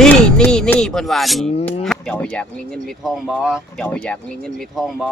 นี่นี่นี่เพิ่นว่าอืนี่มเจ้าอยากมีเงินมีทองบ่เจ้าอยากมีเงินมีทองบ่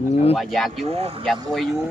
อืมว่าอยากอยู่อยากรวยอยู่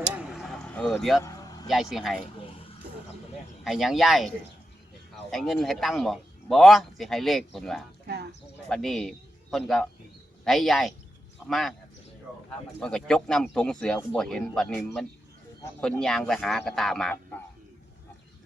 เออเดี๋ยวยายสิให้ให้หยังยายให้เงินให้ตังค์บ่บ่สิให้เลขเพิ่นว่าค่ะวันนี้เพิ่นก็ให้ยายเอามาเพิ่นก็จกน้ำถุงเสือก็บ่เห็นวันนี้มันเพิ่นย่างไปหากระตาหมาก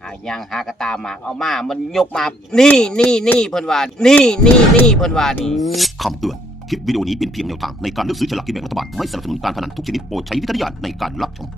หาย่างหากระตาหมากเอามา มันยกมา นี่นี่นี่เพิ่นว่า นี่นี่นี่เพิ่นว่าอืนี่มคำเตือน คลิปวิดีโอนี้เป็นเพียงแนวทางในการเลือกซื้อฉลากกินแบ่งรัฐบาล ไม่สนับสนุนการพนันทุกชนิดโปรดใช้วิจารณญาณในการรับชม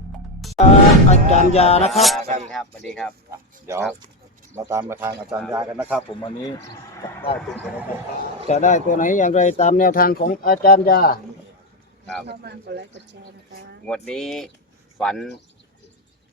อาจารย์ยานะครับ สวัสดีครับสวัสดีครับ เดี๋ยวเราตามมาทางอาจารย์ยากันนะครับ ผมวันนี้จะได้เป็นตัวไหนครับจะได้ตัวไหนอย่างไรตามแนวทางของอาจารย์ยาครับ เข้ามากดไลค์กดแชร์นะคะ งวดนี้ฝัน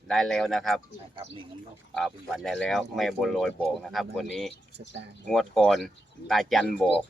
ได้แล้วนะครับครับนี่งั้นเราครับฝันได้แล้วแม่บุญโรยบอกนะครับวันนี้งวดก่อนตาจันบอก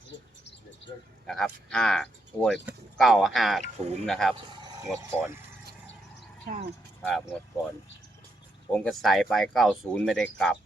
นะครับห้าโอ้ยเก้าห้าศูนย์นะครับงวดก่อนค่ะครับงวดก่อน ผมก็ใส่ไปเก้าศูนย์ไม่ได้กลับ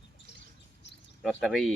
ลอตเตอรี่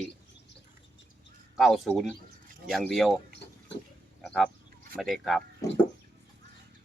เก้าศูนย์อย่างเดียวนะครับ ไม่ได้กลับ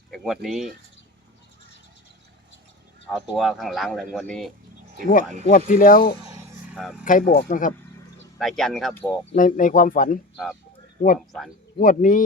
แต่งวดนี้ เอาตัวข้างหลังเลยงวดนี้ที่งวดฝันงวดที่แล้วครับใครบอกนะครับ ตาจันครับบอกในในความฝัน ครับงวด ความฝัน งวดนี้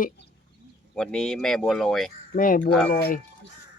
งวดนี้แม่บัวลอย แม่บัวลอย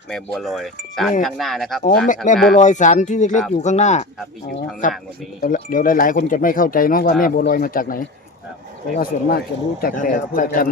แม่บัวลอยสารแม่ ข้างหน้านะครับอ๋อศาลแม่ข้างหแม่น้า บัวลอยสารที่เล็กครัๆบอยู่ข้างหน้า ครับที่อยู่อ๋อข้างหครัน้าบ งวดนี้ เดี๋ยวหลายๆคนจะไม่เข้าใจเนาะว่าครับ แม่บัวลอยมาจากไหนครับเพราะว่าส่วนมากจะรู้จักแต่ตาจัน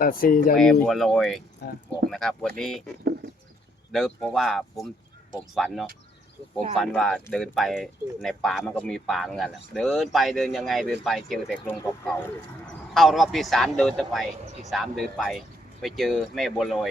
ตาซียาแม่นีบัวลอยอ่า บอกนะครับ วันนี้เดินเพราะว่าผม ผมฝันเนาะผมฝันว่าเดินไปในป่ามันก็มีป่าเหมือนกันแหละเดินไปเดินยังไงเดินไปเจอแต่กรงเก่าๆเข้ารอบที่สามเดินจะไปที่สามเดินไป ไปเจอแม่บัวลอย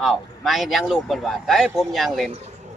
อ้าวมาเห็นยังลูกมันว่าแต่ผมยางเล่น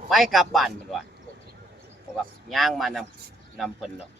ไปกลับบ้านมันว่าผมว่าย่างมานำนำเพิ่นเนาะ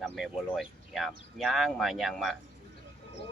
นำแม่บัวลอยย่างย่างมาย่างมา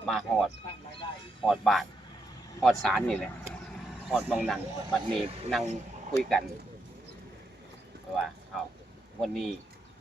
มาหอดหอดบ้านหอดศาลนี่แหละหอดมองนั่งบัดนี้นั่งคุยกัน ว่าเอาวันนี้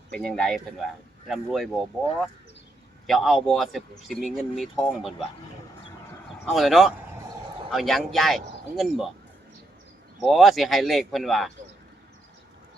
เป็นยังไงเพิ่นว่าร่ำรวยบ่บ่จะเอาบ่สิสิมีเงินมีทองเพิ่นว่าเอาเลยเนาะเอาหยังยายเอาเงินบ่บ่สิให้เลขเพิ่นว่า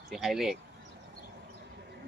สิให้เลข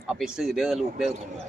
เอาไปซื้อเด้อลูกเด้อเพิ่นว่า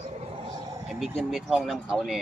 ให้มีเงินมีทองนํเขาแน่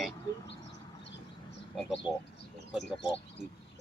เพิ่นก็บอกเพิ่นก็บอก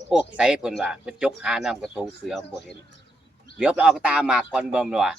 โอ้ใส่เพิ่นว่าเพิ่นจกหาน้ำกระทงเสือบ่เห็นเดี๋ยวไปเอากระตาหมากก่อนเบิ่มว่า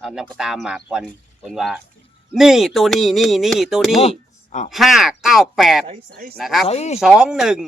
เอาน้ำกระตาหมากก่อนเพิ่นว่า นี่ตัวนี้นี่นี่ตัวนี้อ้าวห้าเก้าแปดนะครับใส่ สองหนึ่ง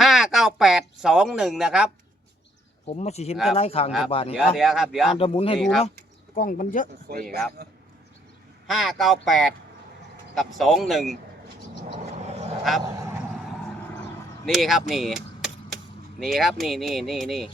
ห้าเก้าแปดสองหนึ่งนะครับผมมาสิเห็นจะไล่ขางคกัรับบานเดี๋ยวเดี๋ยวครับเดี๋ยวอ่านระบุนให้ดูครัเนาะกล้องมันเยอะ นี่ครับ ห้าเก้าแปดกับสองหนึ่งนะครับ นี่ครับนี่ นี่ครับนี่นี่นี่นี่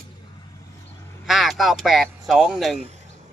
ห้าเก้าแปดสองหนึ่ง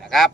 นะครับ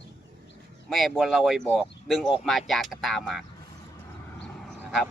แม่บัวลอยบอก ดึงออกมาจากกระตาหมากนะครับ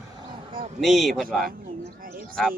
นี่เพิ่นว่าหนึ่งนะคะ FC ครับ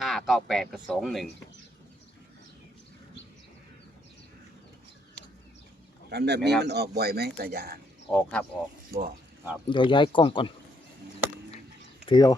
ห้าเก้าแปดกับสองหนึ่งกันแบบนี้มันออกบ่อยไหมตายาออกครับออก บอกเดี๋ยวย้ายกล้องก่อนถือเอา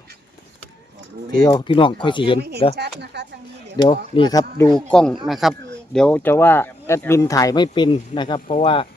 ถือเอาพี่น้องค่อยสิเห็นไม่เห็นเด้อชัดนะคะทางนี้เดี๋ยวนี่ครับดูกล้องนะครับ เดี๋ยวจะว่าแอดมินถ่ายไม่เป็นนะครับ เพราะว่าเอ่อ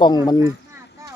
กล้องมัน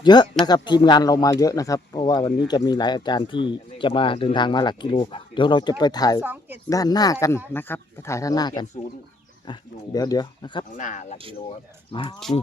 เยอะนะครับ ทีมงานเรามาเยอะนะครับ เพราะว่าวันนี้จะมีหลายอาจารย์ที่จะมาเดินทางมาหลักกิโล เดี๋ยวเราจะไปถ่ายด้านหน้ากันนะครับ ไปถ่ายด้านหน้ากันศูนย์อะอยู่เดี๋ยวเดี๋ยวนะครับข้างหน้าหลักกิโลครับมานี่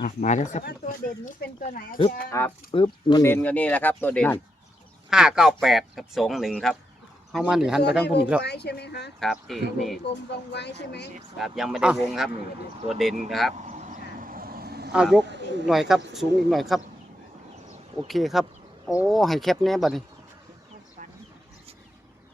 อะมาแล้วครับแล้วตัวเด่นนี้เป็นตัวไหนอาปึ๊บจารย์ครับปึ๊บตัวเด่นี่นก็นี่แหละครับ ตัวเด่นนั่นห้าเก้าแปดกับสองหนึ่งครับเข้ามาหนีหันไปทั้งคนอีกแล้วไว้ใช่ไหมคะครับที่นี่กลมวงไว้ใช่ไหมครับยังไม่ได้วงครับนี่ตัวเด่นครับ เอายกอีกหน่อยครับ สูงอีกหน่อยครับ โอเคครับ โอ้ให้แคปแน่บัดนี้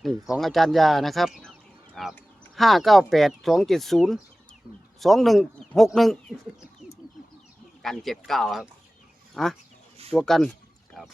นี่ของอาจารย์ยานะครับครับห้าเก้าแปดสองเจ็ดศูนย์สองหนึ่งหกหนึ่งกันเจ็ดเก้าครับอะตัวกันครับ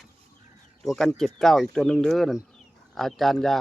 ตัวกันเจ็ดเก้าอีกตัวหนึ่งเด้อนั่นอาจารย์ยา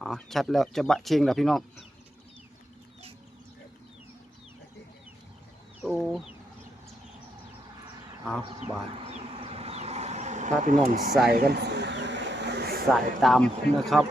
อ๋อชัดแล้วจะบะเชงแล้วพี่น้องโอ้ เอาบาทพาพี่น้องใส่กัน ใส่ตามนะครับ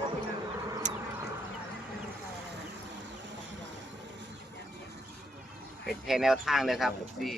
เป็นแค่แนวทางนะครับที่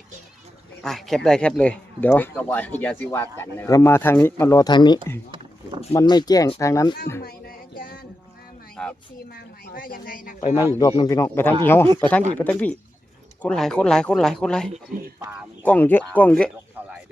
อะแคปได้แคปเลย เดี๋ยวก็บอกอย่าสิว่ากันนะคเรารับมาทางนี้มารอทางนี้ มันไม่แจ้งทางนั้น มาใหม่หน่อยอาจารย์ มาใหม่เอฟซีมาใหม่ว่ายังไงนะคะไปไหมาอีกรอบหนึงพี่น้องไปทางพี่เขาไปทางพี่ไปทางพี่ คนหลายคนหลายคนหลายคนหลายกล้องเยอะกล้องเยอะ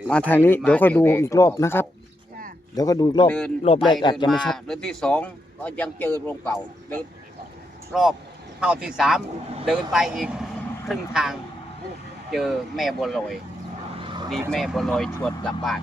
มาทางนี้เดี๋ยวค่อยดูอีกรอบนะครับจ้ะเดี๋ยวก็ดูอีกรอบเดินรอบแรกอาจจะไม่ชัด เดินที่สองก็ยังเจอโรงเก่าเดินรอบเท่าที่สามเดินไปอีกครึ่งทาง เจอแม่บัวลอยดีแม่บัวลอยชวนกลับบ้าน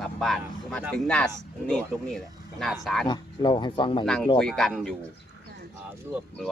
กลับบ้านมาถึงหน้านี่ตรงนี้แหละหน้าศาลอะเราให้ฟังใหม่นั่งอีกรอบคุยกันอยู่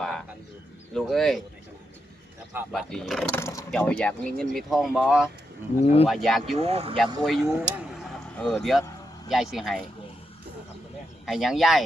ว่าลูกเอ้ย บัดนี้เจ้าอยากมีเงินมีทองบ่อว่าอยากอยู่อยากรวยอยู่เออเดี๋ยวยายสิให้ให้หยังยาย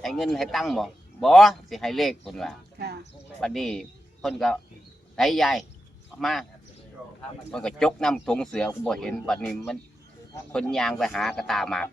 ให้เงินให้ตังค์บ่บ่สิให้เลขเพิ่นว่าค่ะบัดนี้เพิ่นก็ให้ยายเอามาเพิ่นก็จกน้ำถุงเสือก็บ่เห็นบัดนี้มันเพิ่นย่างไปหากระตาหมาก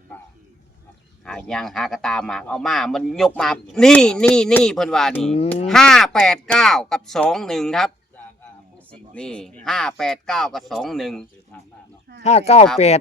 หาย่างหากระตาหมากเอามา มันยกมา นี่นี่นี่เพิ่นว่าอืนี่มห้าแปดเก้ากับสองหนึ่งครับ นี่ห้าแปดเก้ากับสองหนึ่งห้าเก้าแปด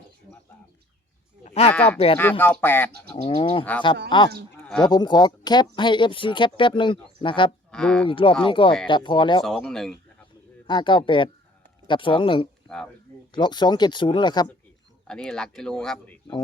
ห้าเก้าแปดห้าเก้าแปดอ๋อครับครับเอ้าเดี๋ยวผมขอแคปให้ FC แคปแป๊บหนึ่งนะครับ ดูอีกรอบนี้ก็จะพอแล้วสองหนึ่งห้าเก้าแปดกับสองหนึ่งครับสองเจ็ดศูนย์เหรอครับ อันนี้หลักกิโลครับอ๋อ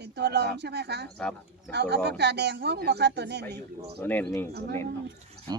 เป็นตัวรองใช่ไหมคะ ครับเอาตัวเอารอปางกกาแดงว่องบ่คะตัวเน้นนี่ตัวเน้นนี่เอาตัวมา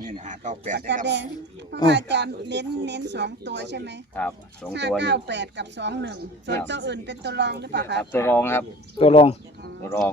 เน้นปากกาแดงเพราะว่าอาจารย์เน้นเน้นสองตัวใช่ไหมครับสองห้าตัวนี่เก้าแปดกับสองหนึ่งส่วนตัวอื่นเป็นตัวรองหรือเปล่าคคะรับตัวรองครับตัวรอง ตัวรอง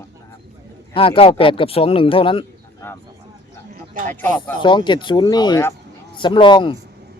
ห้าเก้าแปดกับสองหนึ่งเท่านั้น ครับถ้าชอบก็สองเจ็ดศูนย์นี่เอาเลยครับสำรอง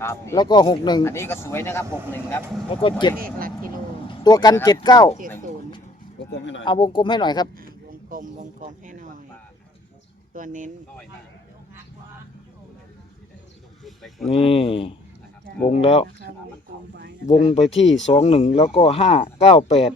ครับแล้วก็หกหนึ่งอันนี้ก็สวยนะครับหกหนึ่งครับแล้วก็เจ็ดเลขหลักกิโลตัวกันเจ็ดเก้าเจ็ดศูนย์เอาวงกลมให้หน่อยครับ วงกลมวงกลมให้หน่อย ตัวเน้นนี่วงแล้วนะคะวงกลมไว้นะวงไปที่สองหนึ่งแล้วก็ห้าเก้าแปด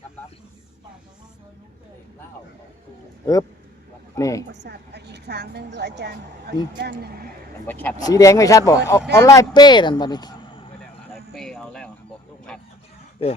เอ๊บนี่ประสาทเอาอีกครั้งหนึ่งดูอาจารย์ เอาอีกด้านหนึ่งมันก็ชัดนะสีแดงไม่ชัดบอกเอาเอาไล่เป้นั่นบัดนี้ได้เป้เอาแล้วบอกชัด เอ้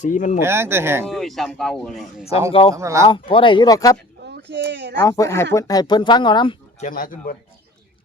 สีมันหมดแห้งแต่แห้งเอ้ยซ้ำเก่าเนี่ยนี่ซ้ำเก่าเอาเอาเอาเอาพอได้อยู่หรอกครับ โอเคเอาเพิ่นให้เพิ่นให้เพิ่นฟังก่อนนะเขียนหลายจนเบิด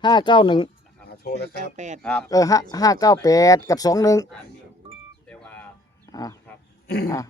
ห้าเก้าหนึ่งอ่าโทรเลยคเก้ารับแปดครับเออห้าห้าเก้าแปดกับสองหนึ่งอะอะ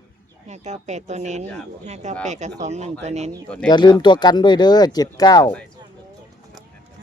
ห้าเก้าแปดตัวเน้นห้าเก้าแปดกับสองหนึ่งตัวเน้นตัวเน้นอย่าลืมตัวกันด้วยเด้อเจ็ดเก้า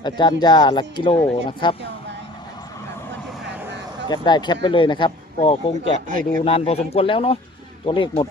อาจารย์ยาหลักกิโลนะครับ จอไว้ แคปได้แคปไปเลยนะครับ ก็คงจะให้ดูนานพอสมควรแล้วเนาะตัวเลขหมด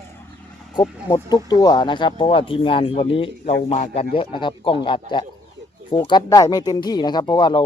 ครบหมดทุกตัวนะครับ เพราะว่าทีมงานวันนี้เรามากันเยอะนะครับ กล้องอาจจะโฟกัสได้ไม่เต็มที่นะครับ เพราะว่าเรา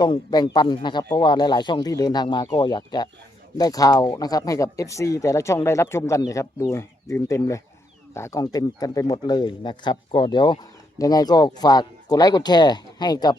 ต้องแบ่งปันนะครับ เพราะว่าหลาย ๆ ช่องที่เดินทางมาก็อยากจะได้ข่าวนะครับ ให้กับ FC แต่ละช่องได้รับชมกันนะครับ ดูยืนเต็มเลยตากล้องเต็มกันไปหมดเลยนะครับ ก็เดี๋ยวยังไงก็ฝากกดไลค์กดแชร์ให้กับ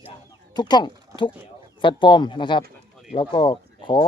ทุกช่องทุกแพลตฟอร์มนะครับ แล้วก็ ขอ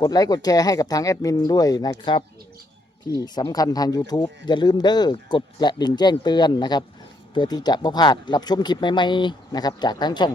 กดไลค์กดแชร์ให้กับทางแอดมินด้วยนะครับ ที่สำคัญทาง YouTube อย่าลืมเด้อกดกระดิ่งแจ้งเตือนนะครับ เพื่อที่จะประพลาดรับชมคลิปใหม่ๆนะครับ จากทั้งช่อง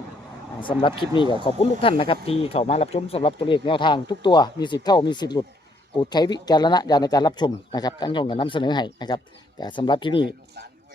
สำหรับคลิปนี้ก็ขอบคุณทุกท่านนะครับ ที่เข้ามารับชมสำหรับตัวเลขแนวทางทุกตัวมีสิทธิ์เข้ามีสิทธิ์หลุดโปรดใช้วิจารณญาณในการรับชมนะครับทั้งช่องก็นำเสนอให้นะครับแต่สำหรับที่นี่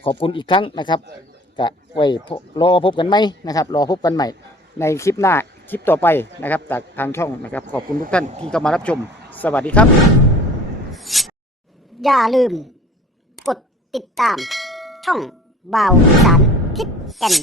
ขอบคุณอีกครั้งนะครับก็ไว้รอพบกันไหมนะครับ รอพบกันใหม่ในคลิปหน้า คลิปต่อไปนะครับจากทางช่องนะครับ ขอบคุณทุกท่านที่เข้ามารับชม สวัสดีครับ อย่าลืม กดติดตาม ช่องบาวสารทิศแก่น